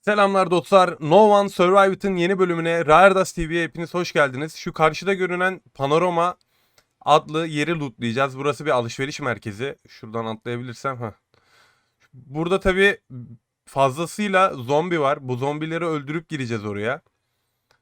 Selamlar dostlar. No One Survived'ın yeni bölümüne Raredas TV'ye hepiniz hoş geldiniz. Şu karşıda görünen Panorama adlı yeri lootlayacağız. Burası bir alışveriş merkezi. Şuradan atlayabilirsem. Heh. Burada tabii fazlasıyla zombi var. Bu zombileri öldürüp gireceğiz oraya.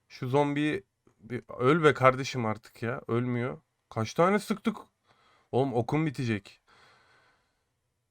Şu zombiyi bir öl be kardeşim artık ya. Ölmüyor. Kaç tane sıktık? Oğlum okum bitecek.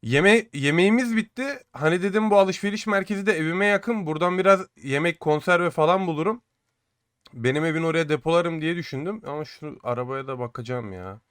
Yeme yemeğimiz bitti. Hani dedim bu alışveriş merkezi de evime yakın. Buradan biraz yemek, konserve falan bulurum. Benim evin oraya depolarım diye düşündüm. Ama şu arabaya da bakacağım ya.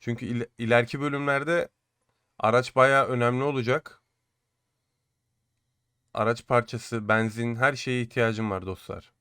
Çünkü il- ileriki bölümlerde araç baya önemli olacak. Araç parçası, benzin, her şeye ihtiyacım var dostlar.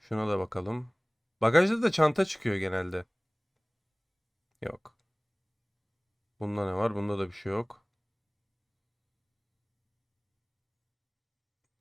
Şuna da bakalım. Bagajda da çanta çıkıyor genelde. Yok. Bunda ne var? Bunda da bir şey yok.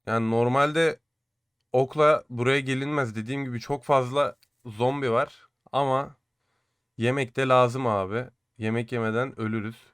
Yani normalde okla buraya gelinmez. Dediğim gibi çok fazla zombi var. Ama yemek de lazım abi. Yemek yemeden ölürüz.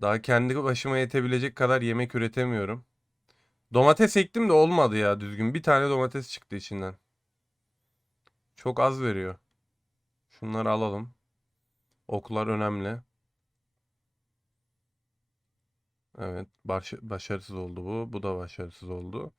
Daha kendi başıma yetebilecek kadar yemek üretemiyorum. Domates ektim de olmadı ya düzgün. Bir tane domates çıktı içinden. Çok az veriyor. Şunları alalım. Oklar önemli. Evet, baş- başarısız oldu bu. Bu da başarısız oldu.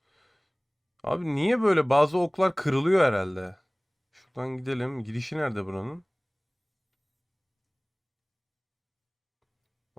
Abi niye böyle bazı oklar kırılıyor herhalde? Şuradan gidelim. Girişi nerede buranın?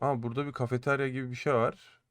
Aa burada bir kafeterya gibi bir şey var.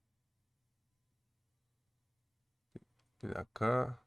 Bir dakika.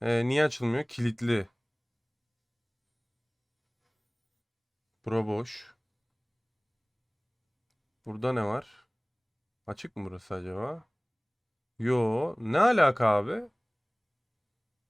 Ee, niye açılmıyor? Kilitli. Bura boş. Burada ne var? Açık mı burası acaba? Yo, ne alaka abi?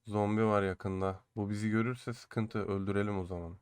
Zombi var yakında. Bu bizi görürse sıkıntı. Öldürelim o zaman.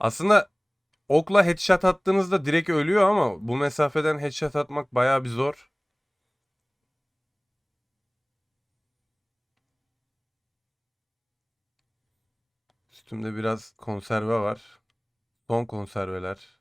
Aslında okla headshot attığınızda direkt ölüyor ama bu mesafeden headshot atmak bayağı bir zor. Üstümde biraz konserve var. Son konserveler.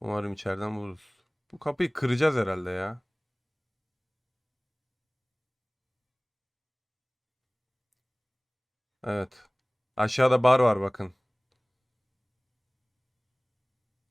Umarım içeriden buluruz. Bu kapıyı kıracağız herhalde ya. Evet. Aşağıda bar var bakın.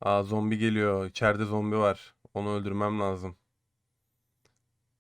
Aa zombi geliyor. İçeride zombi var. Onu öldürmem lazım.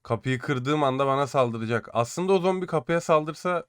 Kapıyı kırdığım anda bana saldıracak. Aslında o zombi kapıya saldırsa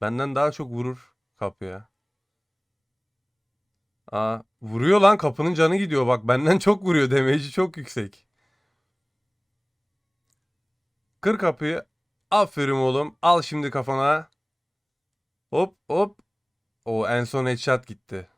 benden daha çok vurur kapıya. Aa vuruyor lan kapının canı gidiyor bak benden çok vuruyor damage'i çok yüksek. Kır kapıyı. Aferin oğlum. Al şimdi kafana. Hop hop. O en son headshot gitti.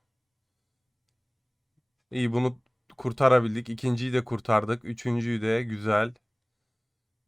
İyi bunu kurtarabildik. İkinciyi de kurtardık. Üçüncüyü de güzel.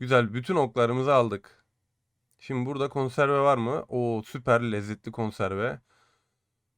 Güzel. Bütün oklarımızı aldık. Şimdi burada konserve var mı? O süper lezzetli konserve.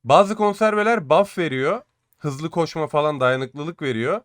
Bazı konserveler buff veriyor. Hızlı koşma falan dayanıklılık veriyor.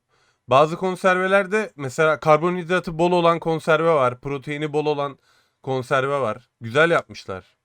Bazı konservelerde mesela karbonhidratı bol olan konserve var. Proteini bol olan konserve var. Güzel yapmışlar.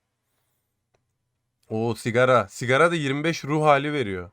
O sigara. Sigara da 25 ruh hali veriyor.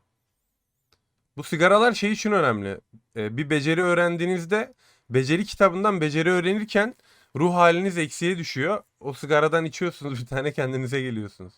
Bu sigaralar şey için önemli. Ee, bir beceri öğrendiğinizde beceri kitabından beceri öğrenirken ruh haliniz eksiye düşüyor. O sigaradan içiyorsunuz bir tane kendinize geliyorsunuz.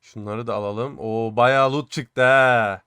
Şunları da alalım. O bayağı loot çıktı ha.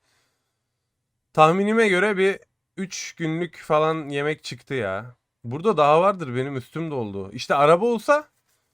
Tahminime göre bir 3 günlük falan yemek çıktı ya. Burada daha vardır benim üstüm doldu. İşte araba olsa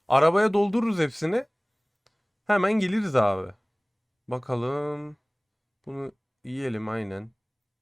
arabaya doldururuz hepsini. Hemen geliriz abi. Bakalım. Bunu yiyelim aynen.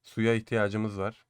Suya ihtiyacımız var.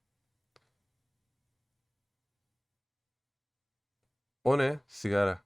O ne? Sigara.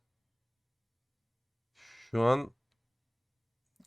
Şu an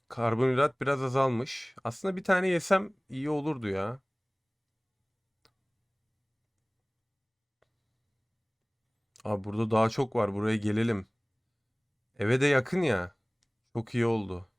karbonhidrat biraz azalmış. Aslında bir tane yesem iyi olurdu ya. Abi burada daha çok var. Buraya gelelim. Eve de yakın ya. Çok iyi oldu.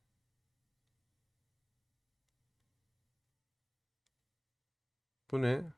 Bu ne?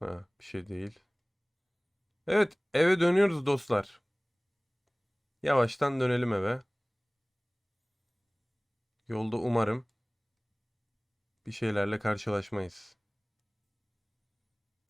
Ha, bir şey değil. Evet, eve dönüyoruz dostlar. Yavaştan dönelim eve. Yolda umarım bir şeylerle karşılaşmayız.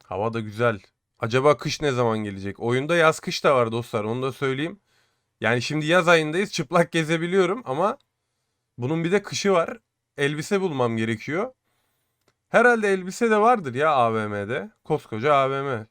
Hava da güzel. Acaba kış ne zaman gelecek? Oyunda yaz kış da var dostlar onu da söyleyeyim. Yani şimdi yaz ayındayız çıplak gezebiliyorum ama bunun bir de kışı var. Elbise bulmam gerekiyor. Herhalde elbise de vardır ya AVM'de. Koskoca AVM.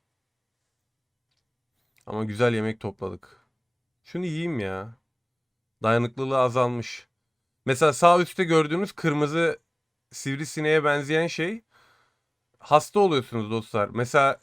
Ama güzel yemek topladık. Şunu yiyeyim ya. Dayanıklılığı azalmış. Mesela sağ üstte gördüğünüz kırmızı sivrisineğe benzeyen şey hasta oluyorsunuz dostlar. Mesela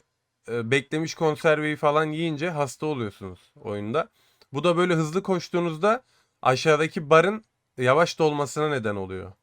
e, beklemiş konserveyi falan yiyince hasta oluyorsunuz oyunda. Bu da böyle hızlı koştuğunuzda aşağıdaki barın yavaş dolmasına neden oluyor.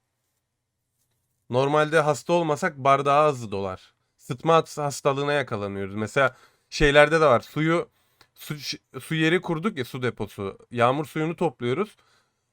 Normalde hasta olmasak bar daha hızlı dolar. Sıtma has- hastalığına yakalanıyoruz. Mesela şeylerde de var. Suyu su, su yeri kurduk ya su deposu. Yağmur suyunu topluyoruz.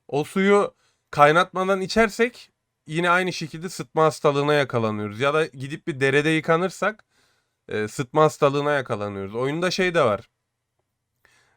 O suyu kaynatmadan içersek yine aynı şekilde sıtma hastalığına yakalanıyoruz. Ya da gidip bir derede yıkanırsak e, sıtma hastalığına yakalanıyoruz. Oyunda şey de var.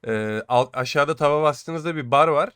E, al- aşağıda tava bastığınızda bir bar var.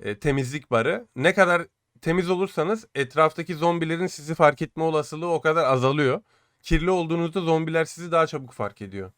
E, temizlik barı. Ne kadar temiz olursanız etraftaki zombilerin sizi fark etme olasılığı o kadar azalıyor. Kirli olduğunuzda zombiler sizi daha çabuk fark ediyor.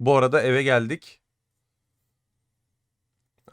Bu arada eve geldik.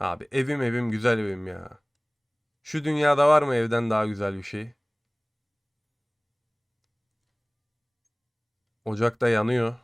Abi evim evim güzel evim ya. Şu dünyada var mı evden daha güzel bir şey? Ocakta yanıyor.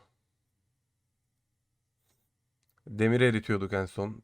Demir eritiyorduk en son.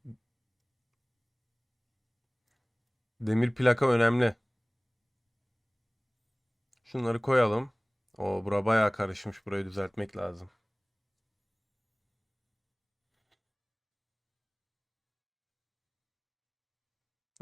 Demir plaka önemli. Şunları koyalım. O bura bayağı karışmış. Burayı düzeltmek lazım.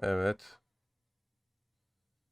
Evet.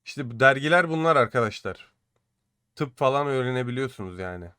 İşte bu dergiler bunlar arkadaşlar. Tıp falan öğrenebiliyorsunuz yani.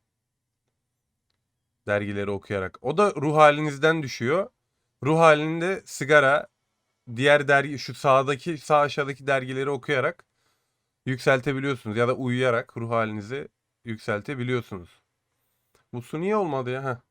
Dergileri okuyarak. O da ruh halinizden düşüyor. Ruh halinde sigara, diğer dergi şu sağdaki sağ aşağıdaki dergileri okuyarak yükseltebiliyorsunuz ya da uyuyarak ruh halinizi yükseltebiliyorsunuz. Bu su niye olmadı ya? Heh.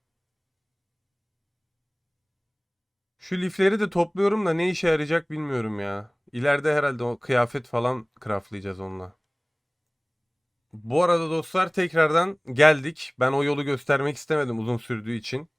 Şu lifleri de topluyorum da ne işe yarayacak bilmiyorum ya. İleride herhalde o kıyafet falan craftlayacağız onunla. Bu arada dostlar tekrardan geldik. Ben o yolu göstermek istemedim uzun sürdüğü için.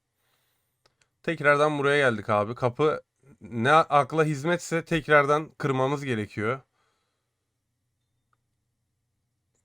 Tekrardan buraya geldik abi. Kapı ne akla hizmetse tekrardan kırmamız gerekiyor.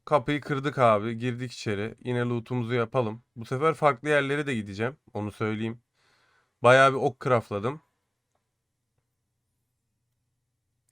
Kapıyı kırdık abi. Girdik içeri. Yine loot'umuzu yapalım. Bu sefer farklı yerlere de gideceğim. Onu söyleyeyim. Bayağı bir ok craftladım.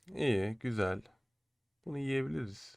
İyi, güzel. Bunu yiyebiliriz.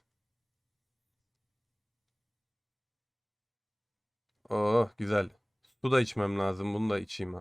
Oh, güzel. Su da içmem lazım. Bunu da içeyim.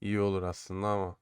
İyi olur aslında ama.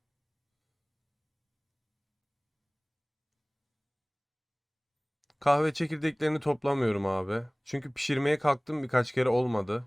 Kahve çekirdeklerini toplamıyorum abi. Çünkü pişirmeye kalktım birkaç kere olmadı.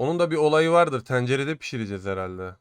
Onun da bir olayı vardır. Tencerede pişireceğiz herhalde.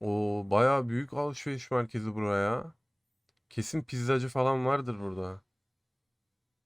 Oo, bayağı büyük alışveriş merkezi buraya. Kesin pizzacı falan vardır burada.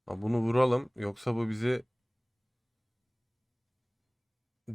Ha, bunu vuralım. Yoksa bu bizi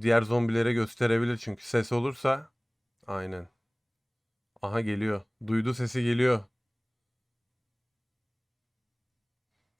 diğer zombilere gösterebilir. Çünkü ses olursa. Aynen. Aha geliyor. Duydu sesi geliyor.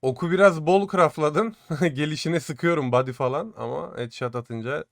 Oku biraz bol craftladım. Gelişine sıkıyorum body falan ama headshot atınca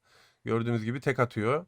gördüğünüz gibi tek atıyor.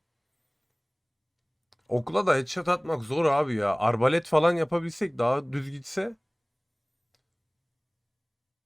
Okla da headshot atmak zor abi ya. Arbalet falan yapabilsek daha düz gitse.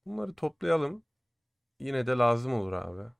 Bunları toplayalım. Yine de lazım olur abi.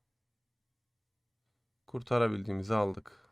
Kurtarabildiğimizi aldık.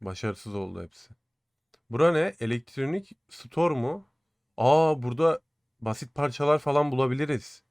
Başarısız oldu hepsi. Bura ne? Elektronik store mu? Aa burada basit parçalar falan bulabiliriz.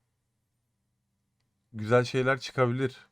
Güzel şeyler çıkabilir.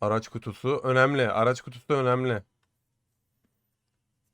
Araç kutusu önemli. Araç kutusu önemli.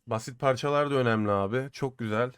Basit parçalar da önemli abi. Çok güzel.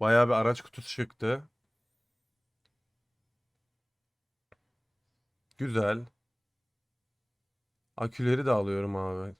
Bayağı bir araç kutusu çıktı. Güzel. Aküleri de alıyorum abi.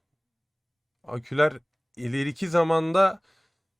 Aküler ileriki zamanda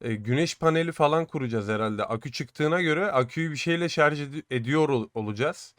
e, güneş paneli falan kuracağız herhalde. Akü çıktığına göre aküyü bir şeyle şarj edi- ediyor ol- olacağız.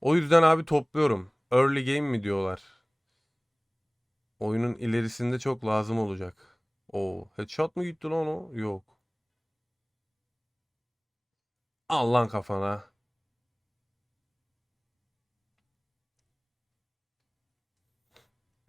O yüzden abi topluyorum. Early game mi diyorlar. Oyunun ilerisinde çok lazım olacak. Oo, headshot mı gitti lan o? Yok. Al lan kafana.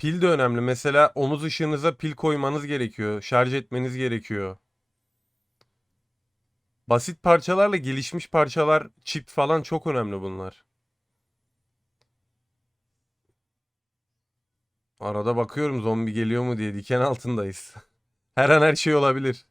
Pil de önemli. Mesela omuz ışığınıza pil koymanız gerekiyor. Şarj etmeniz gerekiyor. Basit parçalarla gelişmiş parçalar, çip falan çok önemli bunlar. Arada bakıyorum zombi geliyor mu diye diken altındayız. Her an her şey olabilir.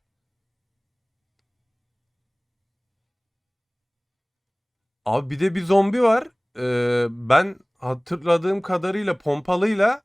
Abi bir de bir zombi var. Ee, ben hatırladığım kadarıyla pompalıyla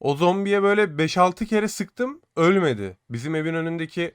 o zombiye böyle 5-6 kere sıktım. Ölmedi. Bizim evin önündeki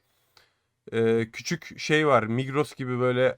e, küçük şey var. Migros gibi böyle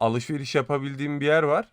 alışveriş yapabildiğim bir yer var.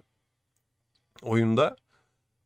Oyunda.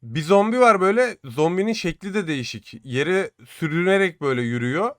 Bir zombi var böyle. Zombinin şekli de değişik. Yere sürünerek böyle yürüyor.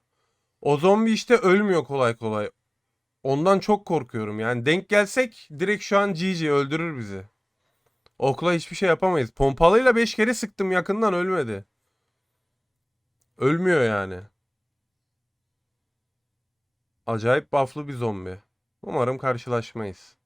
O zombi işte ölmüyor kolay kolay. Ondan çok korkuyorum. Yani denk gelsek direkt şu an GG öldürür bizi. Okla hiçbir şey yapamayız. Pompalıyla 5 kere sıktım yakından ölmedi. Ölmüyor yani. Acayip buff'lı bir zombi. Umarım karşılaşmayız.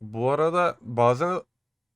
Bu arada bazen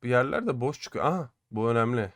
yerler de boş çıkıyor. Aha bu önemli.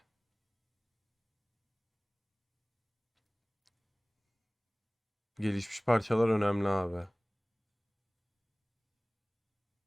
Gelişmiş parçalar önemli abi.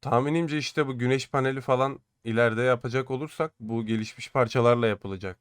Tahminimce işte bu güneş paneli falan ileride yapacak olursak bu gelişmiş parçalarla yapılacak.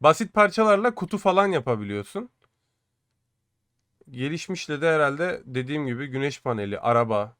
Basit parçalarla kutu falan yapabiliyorsun. Gelişmişle de herhalde dediğim gibi güneş paneli, araba,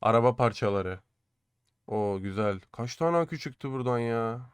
araba parçaları. O güzel. Kaç tane akü çıktı buradan ya?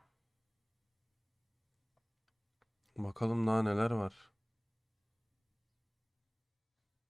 Bakalım daha neler var.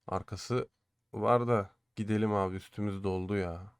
Arkası var da gidelim abi üstümüz doldu ya.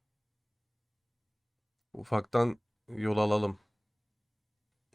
Ufaktan yol alalım.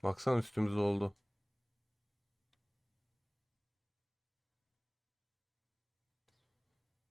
Baksana üstümüz doldu.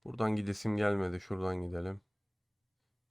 Buradan gidesim gelmedi. Şuradan gidelim.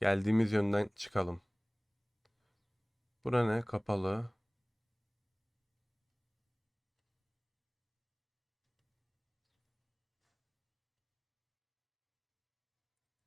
Geldiğimiz yönden çıkalım. Bura ne? Kapalı.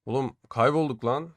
Oğlum kaybolduk lan.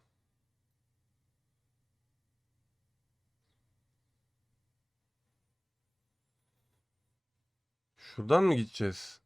Şuradan mı gideceğiz?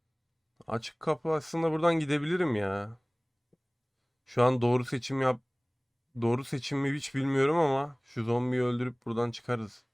Açık kapı aslında buradan gidebilirim ya. Şu an doğru seçim yap doğru seçim mi hiç bilmiyorum ama şu zombiyi öldürüp buradan çıkarız.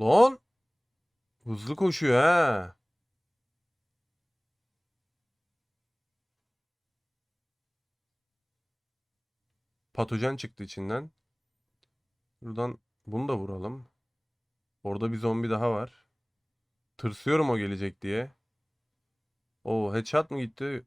Lan! Hızlı koşuyor ha. Patojen çıktı içinden. Buradan bunu da vuralım. Orada bir zombi daha var. Tırsıyorum o gelecek diye. O headshot mı gitti?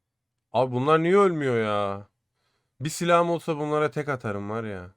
Abi bunlar niye ölmüyor ya? Bir silahım olsa bunlara tek atarım var ya.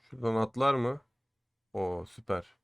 Şuradan atlar mı? O süper.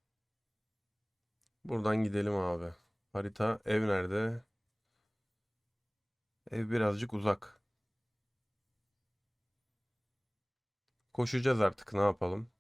Buradan gidelim abi. Harita ev nerede? Ev birazcık uzak. Koşacağız artık ne yapalım?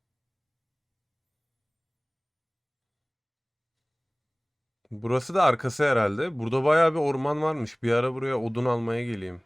Burası da arkası herhalde. Burada bayağı bir orman varmış. Bir ara buraya odun almaya geleyim.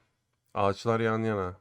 Ağaçlar yan yana.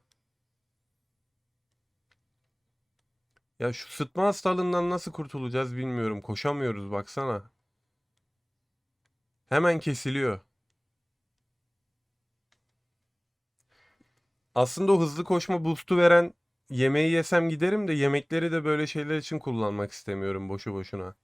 Ya şu sıtma hastalığından nasıl kurtulacağız bilmiyorum. Koşamıyoruz baksana. Hemen kesiliyor. Aslında o hızlı koşma boost'u veren yemeği yesem giderim de yemekleri de böyle şeyler için kullanmak istemiyorum boşu boşuna.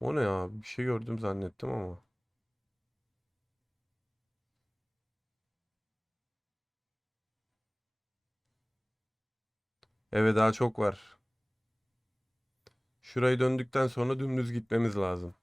O ne ya? Bir şey gördüm zannettim ama. Eve daha çok var. Şurayı döndükten sonra dümdüz gitmemiz lazım.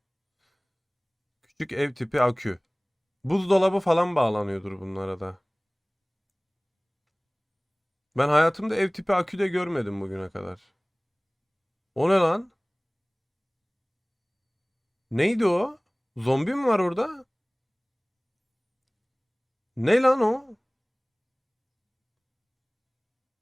Küçük ev tipi akü. Buzdolabı falan bağlanıyordur bunlara da. Ben hayatımda ev tipi akü de görmedim bugüne kadar. O ne lan? Neydi o? Zombi mi var orada? Ne lan o?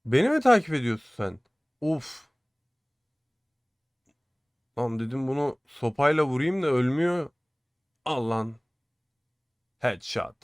Beni mi takip ediyorsun sen? Uf. Lan dedim bunu sopayla vurayım da ölmüyor. Al lan. Headshot.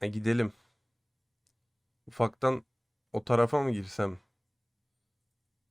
E gidelim. Ufaktan o tarafa mı girsem?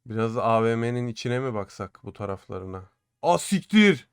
Biraz AVM'nin içine mi baksak bu taraflarına? Ah siktir.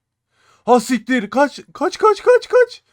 Ha siktir. Kaç kaç kaç kaç kaç.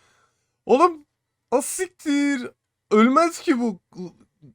Oğlum ah siktir. Ölmez ki bu.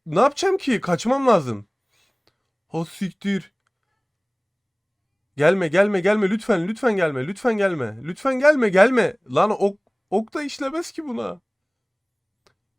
Ne yapacağım ki? Kaçmam lazım. Ha siktir. Gelme gelme gelme lütfen lütfen gelme lütfen gelme lütfen gelme gelme lan ok ok da işlemez ki buna.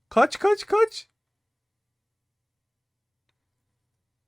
Kaç kaç kaç.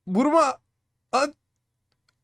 Vurma. Lan.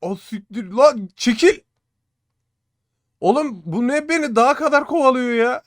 O siktir lan çekil. Oğlum bu ne beni daha kadar kovalıyor ya.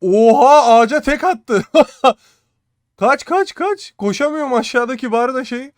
Oha ağaca tek attı. kaç kaç kaç. Koşamıyorum aşağıdaki bari da şey.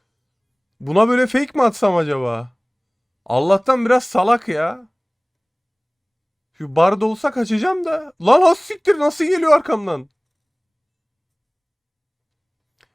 Buna böyle fake mi atsam acaba? Allah'tan biraz salak ya. Şu barda olsa kaçacağım da. Lan has siktir nasıl geliyor arkamdan?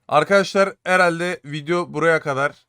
Arkadaşlar herhalde video buraya kadar.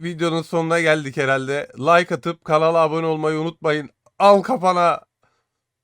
Videonun sonuna geldik herhalde. Like atıp kanala abone olmayı unutmayın. Al kafana.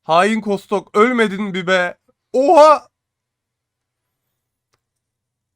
Hain Kostok ölmedin bir be. Oha.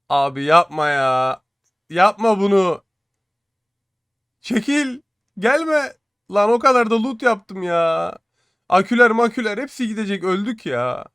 Abi yapma ya. Yapma bunu. Çekil. Gelme. Lan o kadar da loot yaptım ya. Aküler maküler hepsi gidecek öldük ya.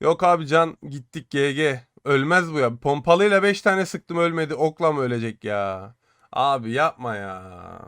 Yok abi can gittik GG. Ölmez bu ya. Pompalıyla 5 tane sıktım ölmedi. Okla mı ölecek ya? Abi yapma ya.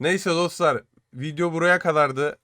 Neyse dostlar video buraya kadardı.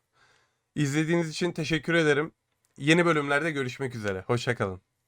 İzlediğiniz için teşekkür ederim. Yeni bölümlerde görüşmek üzere. Hoşçakalın.